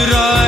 Haziran